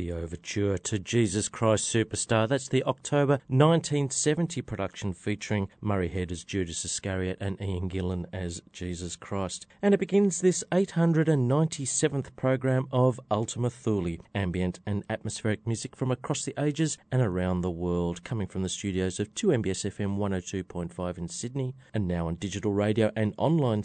The Overture to Jesus Christ Superstar. That's the October 1970 production featuring Murray Head as Judas Iscariot and Ian Gillan as Jesus Christ. And it begins this 897th program of Ultima Thule, ambient and atmospheric music from across the ages and around the world, coming from the studios of 2MBS FM 102.5 in Sydney, and now on digital radio and online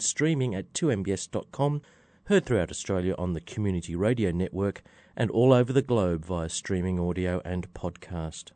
streaming at 2mbs.com heard throughout Australia on the Community Radio Network and all over the globe via streaming audio and podcast.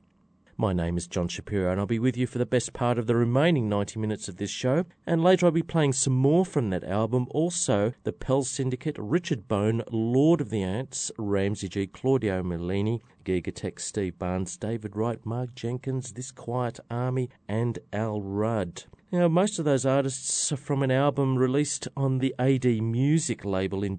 My name is John Shapiro, and I'll be with you for the best part of the remaining 90 minutes of this show. And later, I'll be playing some more from that album. Also, the Pell Syndicate, Richard Bone, Lord of the Ants, Ramsey G, Claudio Merlini, Gigatech, Steve Barnes, David Wright, Mark Jenkins, This Quiet Army, and Al Rudd. Now, most of those artists are from an album released on the AD Music label in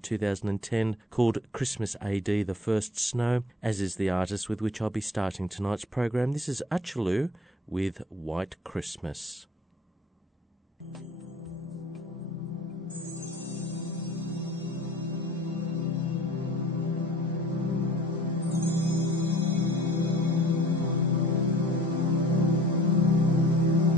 2010 called Christmas AD The First Snow, as is the artist with which I'll be starting tonight's program. This is Achelu with White Christmas.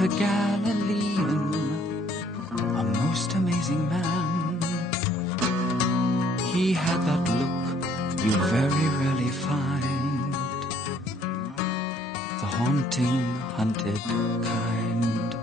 A Galilean, a most amazing man. He had that look you very rarely find, the haunting, hunted kind.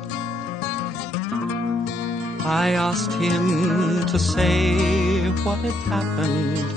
I asked him to say what had happened,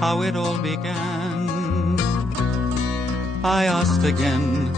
how it all began. I asked again,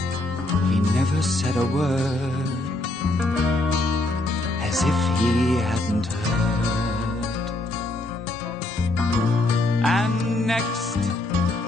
said a word, as if he hadn't heard. And next,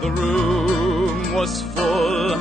the room was full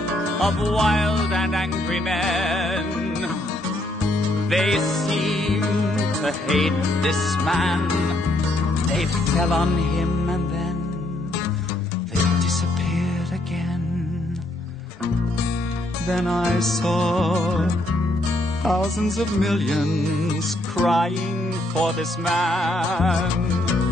of wild and angry men. They seemed to hate this man. They fell on him Then I saw thousands of millions crying for this man.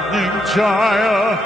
The gyre.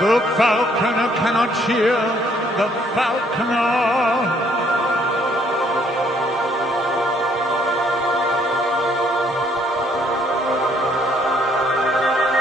The falconer cannot hear the falconer.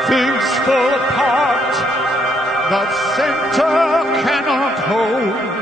Things fall apart, the center cannot hold.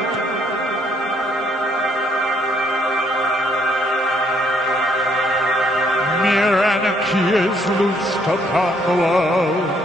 Anarchy is loosed upon the world.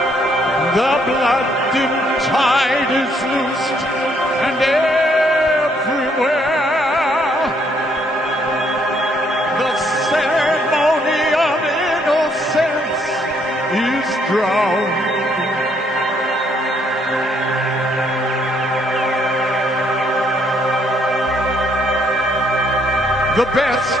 The best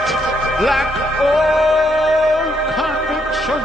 lack all conviction,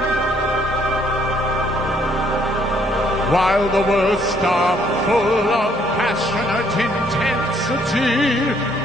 while the worst are full of passionate intensity.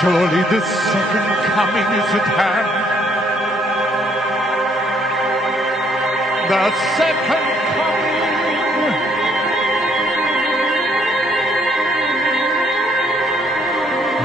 Surely the second coming is at hand. The second coming.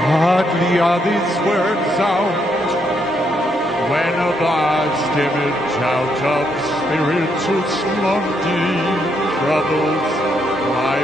Hardly are these words out when a vast image out of spiritus mundi troubles my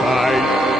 sight.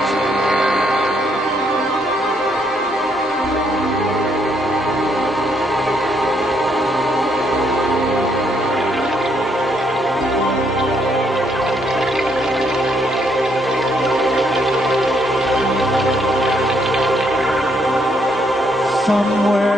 Somewhere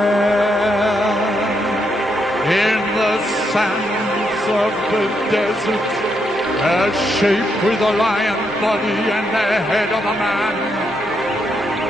in the sands of the desert, a shape with a lion body and the head of a man.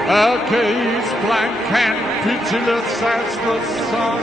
A gaze blank and pitiless as the sun.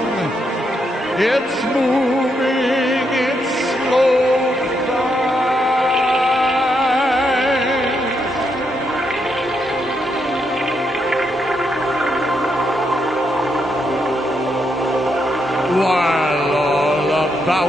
It's moving, it's slow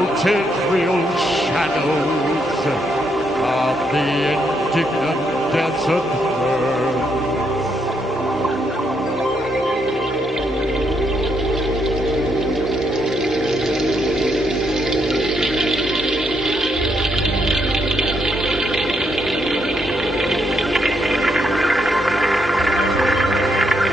it real shadows of the indignant desert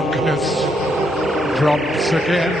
darkness drops again.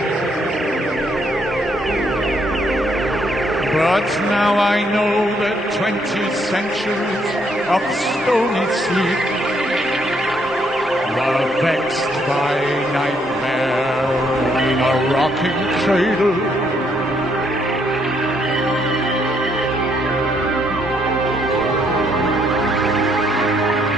But now I know that twenty centuries of stony sleep were vexed by nightmare in a rocking cradle.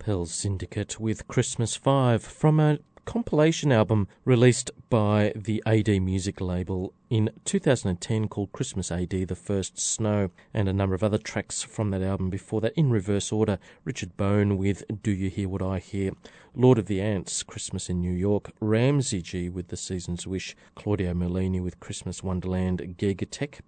Pell syndicate with Christmas 5 from a compilation album released by the AD Music label in 2010 called Christmas AD The First Snow, and a number of other tracks from that album before that in reverse order. Richard Bone with Do You Hear What I Hear? Lord of the Ants, Christmas in New York, Ramsey G with The Season's Wish, Claudio Merlini with Christmas Wonderland, Gigatech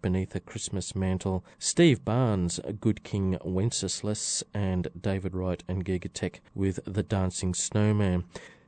Beneath a Christmas Mantle, Steve Barnes, Good King Wenceslas, and David Wright and Gigatech with The Dancing Snowman.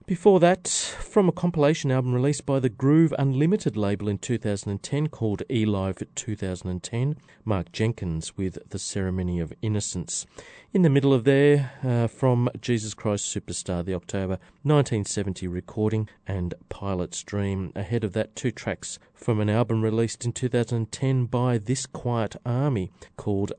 Before that, from a compilation album released by the Groove Unlimited label in 2010 called E-Live 2010, Mark Jenkins with The Ceremony of Innocence. In the middle of there, uh, from Jesus Christ Superstar, the October 1970 recording, and Pilate's Dream. Ahead of that, two tracks from an album released in 2010 by This Quiet Army called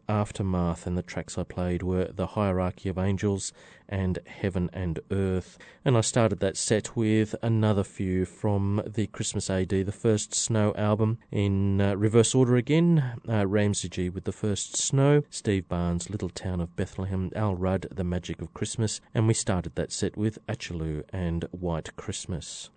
Aftermath, and the tracks I played were The Hierarchy of Angels and Heaven and Earth. And I started that set with another few from the Christmas AD, the first Snow album, in uh, reverse order again. Uh, Ramsey G with the first Snow, Steve Barnes, Little Town of Bethlehem, Al Rudd, The Magic of Christmas, and we started that set with Atchiloo and White Christmas.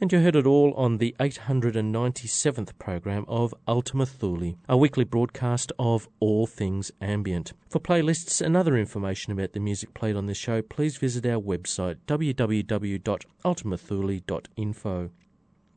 And you heard it all on the 897th program of Ultima Thule, a weekly broadcast of all things ambient. For playlists and other information about the music played on this show, please visit our website www.ultimathule.info.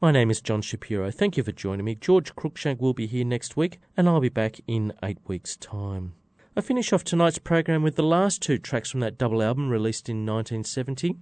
My name is John Shapiro. Thank you for joining me. George Cruikshank will be here next week, and I'll be back in eight weeks' time. I finish off tonight's program with the last two tracks from that double album released in 1970.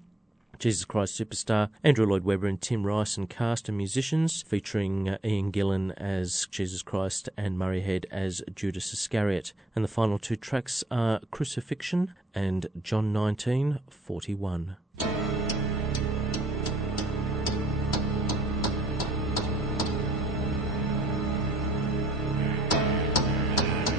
Jesus Christ Superstar, Andrew Lloyd Webber and Tim Rice and cast of musicians, featuring uh, Ian Gillan as Jesus Christ and Murray Head as Judas Iscariot. And the final two tracks are Crucifixion and John 19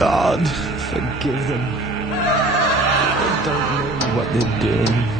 God, forgive them They don't know what they're doing.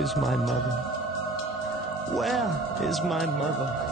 Is my mother? Where is my mother?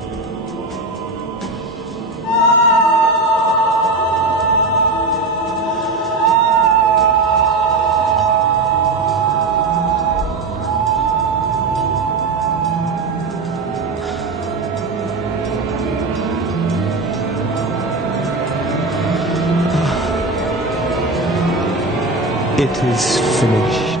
It is finished.